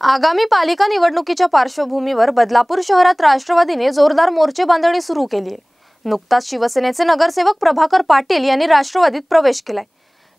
आगामी पालिका निवडणुकीच्या पार्श्वभूमीवर बदलापूर शहरात राष्ट्रवादीने जोरदार मोर्चे बांधणी सुरू केली आहे. नुकताच शिवसेनेचे नगरसेवक प्रभाकर पाटील यांनी राष्ट्रवादीत प्रवेश केलाय.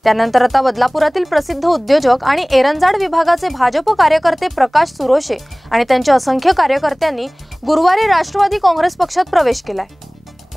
त्यानंतर आता बदलापुरातील प्रसिद्ध उद्योजक आणि एरंजाड विभागाचे भाजप कार्यकर्ते प्रकाश सुरोशे आणि त्यांच्या असंख्य कार्यकर्त्यांनी गुरुवारी राष्ट्रवादी काँग्रेस पक्षात प्रवेश केलाय.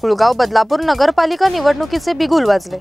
कुळगाव बदलापूर नगरपालिका निवडणुकीचे बिगुल वाजले.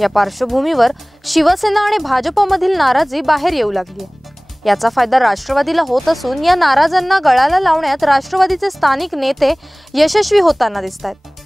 या पार्श्वभूमीवर शिवसेना आणि भाजपमधील नाराजी बाहेर येऊ लागली आहे. याचा फायदा राष्ट्रवादीला होत असून या नाराजांना गळाला लावण्यात राष्ट्रवादीचे स्थानिक नेते यशस्वी होताना दिसत आहेत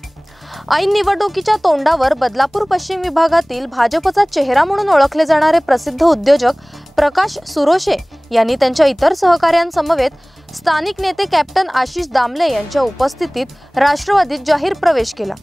ऐन निवडणुकीच्या तोंडावर बदलापूर पश्चिम विभागातील भाजपचा चेहरा म्हणून ओळखले जाणारे प्रसिद्ध उद्योजक प्रकाश सुरोशे यांनी त्यांच्या इतर सहकाऱ्यांसमवेत स्थानिक नेते कॅप्टन आशिष दामले यांच्या उपस्थितीत राष्ट्रवादीत जाहीर प्रवेश केला.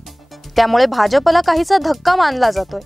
त्यामुळे भाजपला काहीसा धक्का मानला जातोय.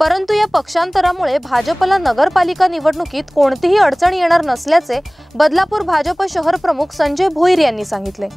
परंतु या पक्षांतरामुळे भाजपला नगरपालिका निवडणुकीत कोणतीही अडचण येणार नसल्याचे बदलापूर भाजप शहर प्रमुख संजय भोईर यांनी सांगितले.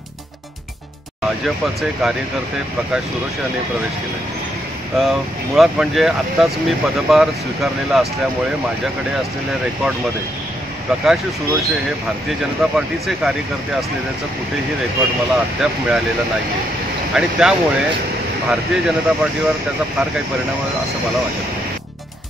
भाजपचे कार्यकर्ते प्रकाश सुरोश यांनी प्रवेश केले मुळात म्हणजे आत्ताच मी पदभार स्वीकारलेला असल्यामुळे माझ्याकडे असलेल्या रेकॉर्डमध्ये प्रकाश सुरोशे हे भारतीय जनता पार्टीचे कार्यकर्ते असलेल्याचं कुठेही रेकॉर्ड मला अद्याप मिळालेलं नाही आहे आणि त्यामुळे भारतीय जनता पार्टीवर त्याचा फार काही परिणाम होईल असं मला वाटत. नाही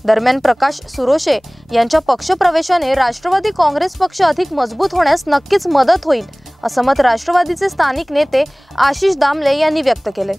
दरम्यान प्रकाश सुरोशे यांच्या पक्षप्रवेशाने राष्ट्रवादी काँग्रेस पक्ष अधिक मजबूत होण्यास नक्कीच मदत होईल असं मत राष्ट्रवादीचे स्थानिक नेते आशिष दामले यांनी व्यक्त केले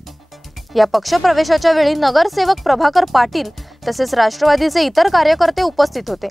या पक्षप्रवेशाच्या वेळी नगरसेवक प्रभाकर पाटील तसेच राष्ट्रवादीचे इतर कार्यकर्ते उपस्थित होते.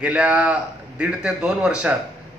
गेल्या दीड ते दोन वर्षात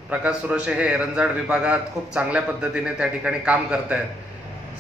प्रकाश सुरोशे हे एरंजाड विभागात खूप चांगल्या पद्धतीने त्या ठिकाणी काम करत आहेत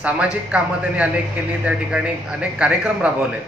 सामाजिक कामं त्यांनी अनेक केली त्या ठिकाणी अनेक कार्यक्रम राबवले.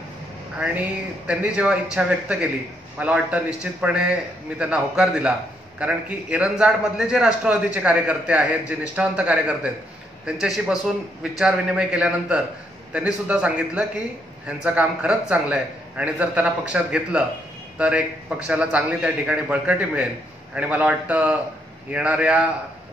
आणि त्यांनी जेव्हा इच्छा व्यक्त केली मला वाटतं निश्चितपणे मी त्यांना होकार दिला. कारण की एरंजाडमधले जे राष्ट्रवादीचे कार्यकर्ते आहेत जे निष्ठावंत कार्यकर्ते आहेत त्यांच्याशी बसून विचार विनिमय केल्यानंतर त्यांनी सुद्धा सांगितलं की ह्यांचं काम खरंच चांगलं आहे. आणि जर त्यांना पक्षात घेतलं तर एक पक्षाला चांगली त्या ठिकाणी बळकटी मिळेल. आणि मला वाटतं येणाऱ्या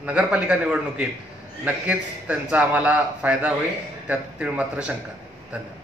नगरपालिका निवडणुकीत नक्कीच त्यांचा आम्हाला फायदा होईल. त्यात तीळ मात्र शंका नाही. धन्यवाद.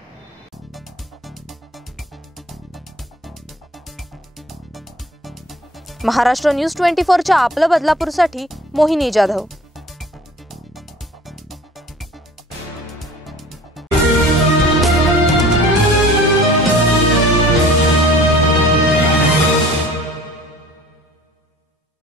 महाराष्ट्र न्यूज ट्वेंटी फोरच्या आपलं बदलापूरसाठी मोहिनी जाधव.